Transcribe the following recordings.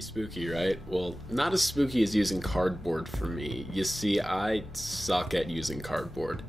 Spooky, right? Well, not as spooky as using cardboard for me. You see, I suck at using cardboard.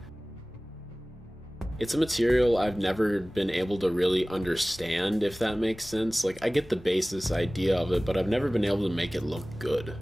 It's a material I've never been able to really understand, if that makes sense. Like, I get the basis idea of it, but I've never been able to make it look good.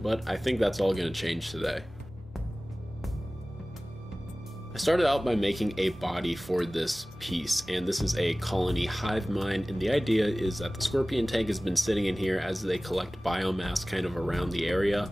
But I think that's all going to change today. Started out by making a body for this piece, and this is a colony hive mind, and the idea is that the scorpion tank has been sitting in here as they collect biomass kind of around the area,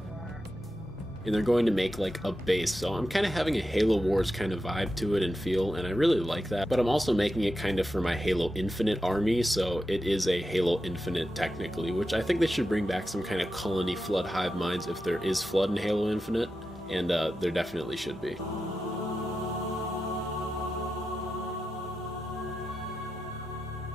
and they're going to make like a base. So I'm kind of having a Halo Wars kind of vibe to it and feel, and I really like that. But I'm also making it kind of for my Halo Infinite army, so it is a Halo Infinite technically, which I think they should bring back some kind of colony flood hive minds if there is flood in Halo Infinite, and uh, there definitely should be.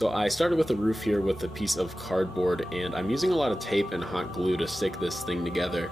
So I started with the roof here with a piece of cardboard and I'm using a lot of tape and hot glue to stick this thing together.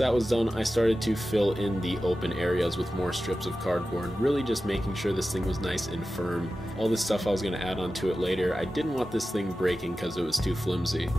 That was done, I started to fill in the open areas with more strips of cardboard, really just making sure this thing was nice and firm. All this stuff I was going to add onto it later, I didn't want this thing breaking because it was too flimsy.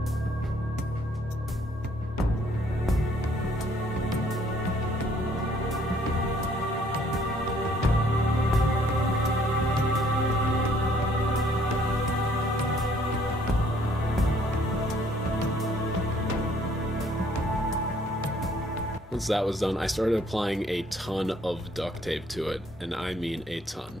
Once that was done, I started applying a ton of duct tape to it, and I mean a ton.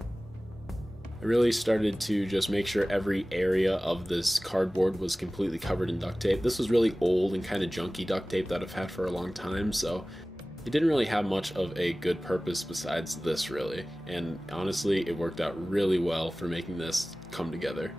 I really started to just make sure every area of this cardboard was completely covered in duct tape. This was really old and kind of junky duct tape that I've had for a long time, so it didn't really have much of a good purpose besides this, really. And honestly, it worked out really well for making this come together.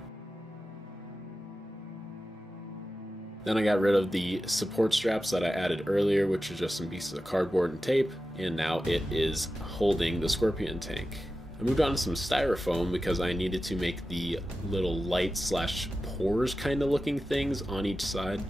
Then I got rid of the support straps that I added earlier, which is just some pieces of cardboard and tape, and now it is holding the Scorpion tank. I moved on to some styrofoam because I needed to make the little light slash pores kind of looking things on each side.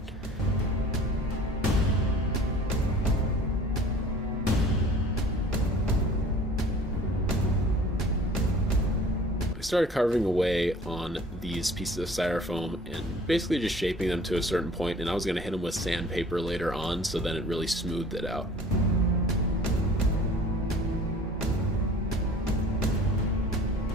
Started carving away on these pieces of styrofoam and basically just shaping them to a certain point and I was going to hit them with sandpaper later on so then it really smoothed it out.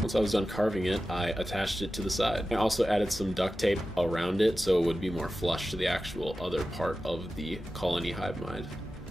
Once I was done carving it, I attached it to the side. I also added some duct tape around it so it would be more flush to the actual other part of the colony hive mind.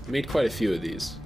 I made quite a few of these.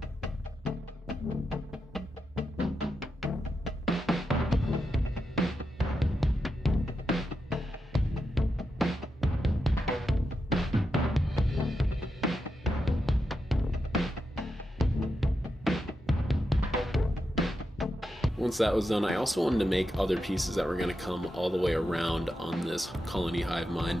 Once that was done, I also wanted to make other pieces that were going to come all the way around on this colony hive mind.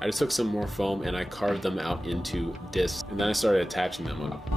I just took some more foam and I carved them out into discs and then I started attaching them up.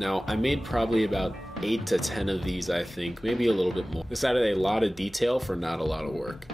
Now, I made probably about 8 to 10 of these, I think, maybe a little bit more. This added a lot of detail for not a lot of work.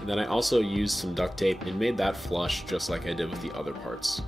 And then I also used some duct tape and made that flush just like I did with the other parts.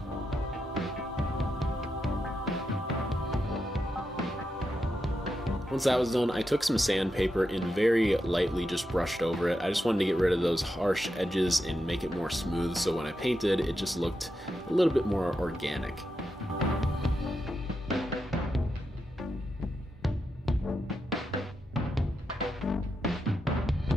Once that was done, I took some sandpaper and very lightly just brushed over it. I just wanted to get rid of those harsh edges and make it more smooth so when I painted, it just looked a little bit more organic.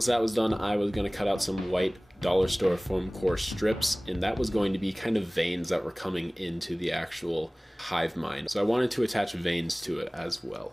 Once that was done, I was going to cut out some white dollar store foam core strips, and that was going to be kind of veins that were coming into the actual hive mind. So I wanted to attach veins to it as well.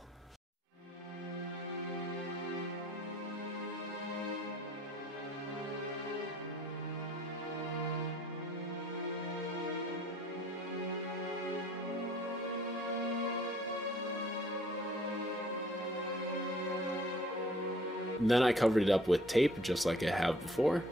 Then I covered it up with tape just like I have before.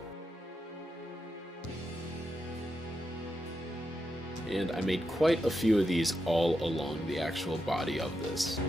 And I made quite a few of these all along the actual body of this.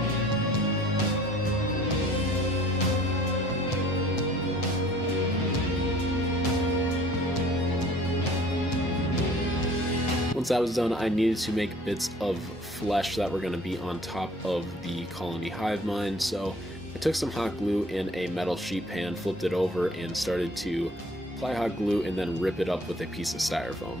Once that was done, I needed to make bits of flesh that were going to be on top of the colony hive mind. So I took some hot glue in a metal sheet pan, flipped it over, and started to apply hot glue and then rip it up with a piece of styrofoam.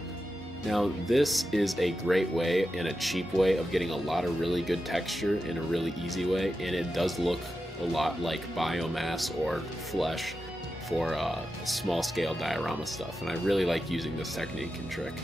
Now this is a great way and a cheap way of getting a lot of really good texture in a really easy way and it does look a lot like biomass or flesh for uh, small scale diorama stuff and I really like using this technique and trick.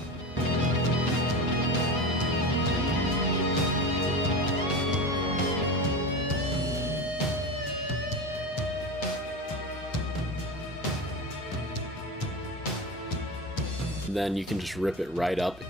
Then you can just rip it right up.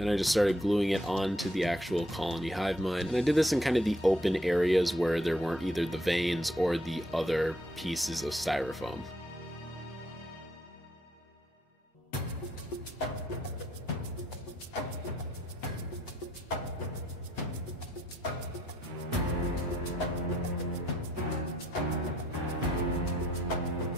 Then I just started gluing it onto the actual colony hive mind. And I did this in kind of the open areas where there weren't either the veins or the other pieces of styrofoam.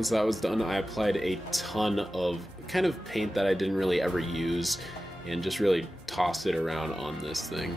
Once that was done, I applied a ton of kind of paint that I didn't really ever use and just really tossed it around on this thing.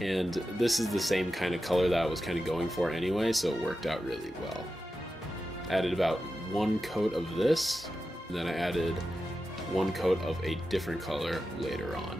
And this is the same kind of color that I was kind of going for anyway, so it worked out really well. Added about one coat of this, and then I added one coat of a different color later on.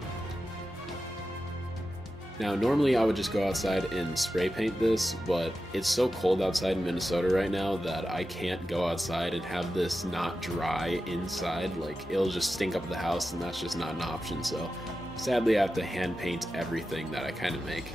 Now, normally I would just go outside and spray paint this, but it's so cold outside in Minnesota right now that I can't go outside and have this not dry inside. Like, it'll just stink up the house, and that's just not an option. So, sadly, I have to hand paint everything that I kind of make,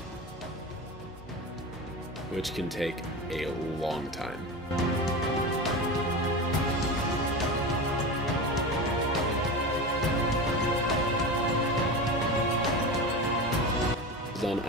which can take a long time.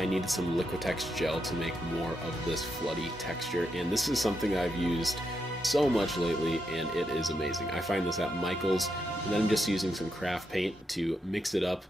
I needed some Liquitex gel to make more of this floody texture, and this is something I've used so much lately, and it is amazing. I find this at Michael's, and then I'm just using some craft paint to mix it up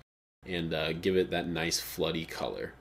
and uh, give it that nice floody color.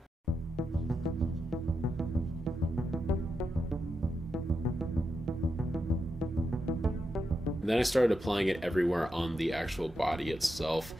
then I started applying it everywhere on the actual body itself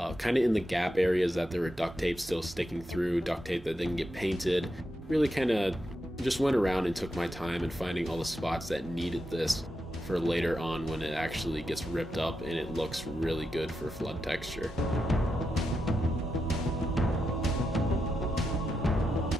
uh, kind of in the gap areas that there were duct tape still sticking through, duct tape that didn't get painted. Really kind of just went around and took my time in finding all the spots that needed this for later on when it actually gets ripped up and it looks really good for flood texture.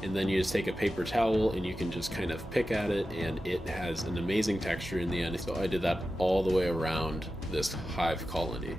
and then you just take a paper towel and you can just kind of pick at it and it has an amazing texture in the end. So I did that all the way around this hive colony.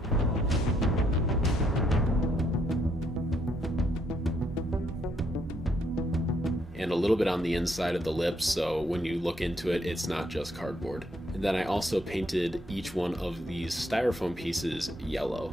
And a little bit on the inside of the lips so when you look into it it's not just cardboard. And then I also painted each one of these styrofoam pieces yellow.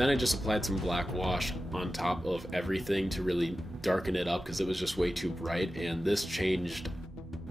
Then I just applied some black wash on top of everything to really darken it up because it was just way too bright. And this changed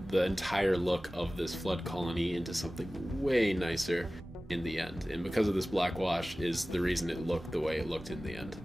the entire look of this flood colony into something way nicer in the end. And because of this black wash is the reason it looked the way it looked in the end.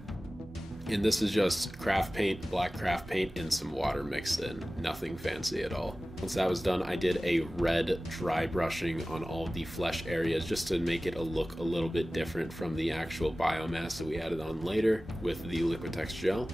And this is just craft paint, black craft paint, and some water mixed in. Nothing fancy at all. Once that was done, I did a red dry brushing on all the flesh areas just to make it a look a little bit different from the actual biomass that we added on later with the Liquitex gel.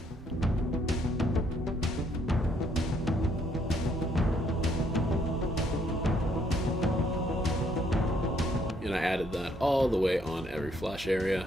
And I added that all the way on every flesh area.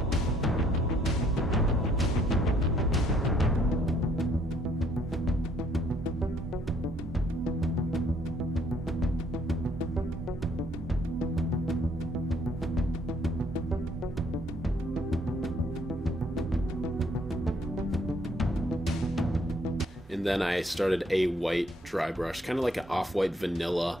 And then I started a white dry brush, kind of like an off-white vanilla.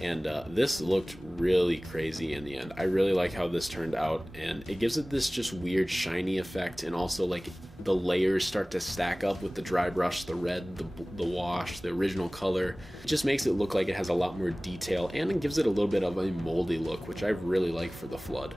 And uh, this looked really crazy in the end. I really like how this turned out, and it gives it this just weird shiny effect, and also like the layers start to stack up with the dry brush, the red, the, the wash, the original color. It just makes it look like it has a lot more detail, and it gives it a little bit of a moldy look, which I really like for the flood.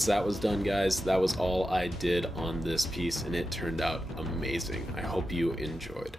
Once that was done, guys, that was all I did on this piece, and it turned out amazing. I hope you enjoyed.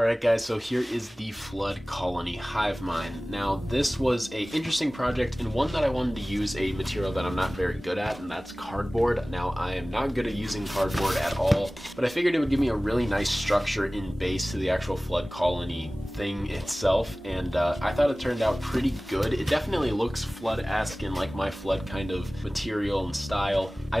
Alright guys, so here is the Flood Colony Hive Mind. Now this was a interesting project and one that I wanted to use a material that I'm not very good at and that's cardboard. Now I am not good at using cardboard at all, but I figured it would give me a really nice structure in base to the actual Flood Colony thing itself and uh, I thought it turned out pretty good. It definitely looks flood-esque in like my flood kind of material and style. I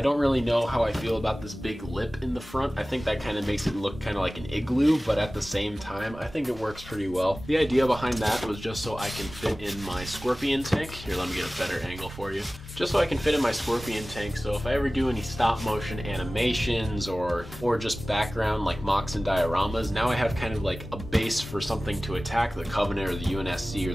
don't really know how I feel about this big lip in the front. I think that kind of makes it look kind of like an igloo, but at the same time. I think it works pretty well. The idea behind that was just so I can fit in my scorpion tank. Here, let me get a better angle for you. Just so I can fit in my scorpion tank, so if I ever do any stop motion animations or, or just background like MOCs and dioramas, now I have kind of like a base for something to attack the Covenant or the UNSC or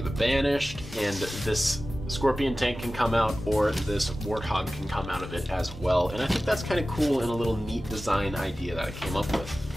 the Banished, and this Scorpion tank can come out or this Warthog can come out of it as well. And I think that's kind of cool and a little neat design idea that I came up with.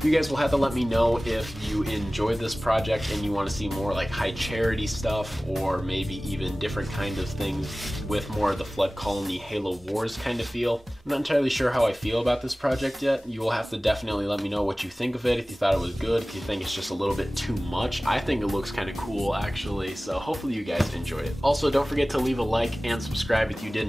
You guys will have to let me know if you enjoyed this project and you want to see more like High Charity stuff or maybe even different kind of things with more of the Flood Colony Halo Wars kind of feel. I'm not entirely sure how I feel about this project yet. You will have to definitely let me know what you think of it, if you thought it was good, if you think it's just a little bit too much. I think it looks kind of cool actually, so hopefully you guys enjoyed it. Also, don't forget to leave a like and subscribe if you did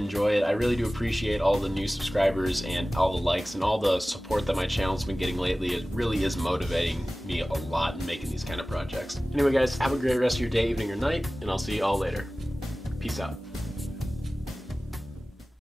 enjoy it. I really do appreciate all the new subscribers and all the likes and all the support that my channel's been getting lately. It really is motivating me a lot in making these kind of projects. Anyway guys, have a great rest of your day, evening, or night, and I'll see you all later. Peace out.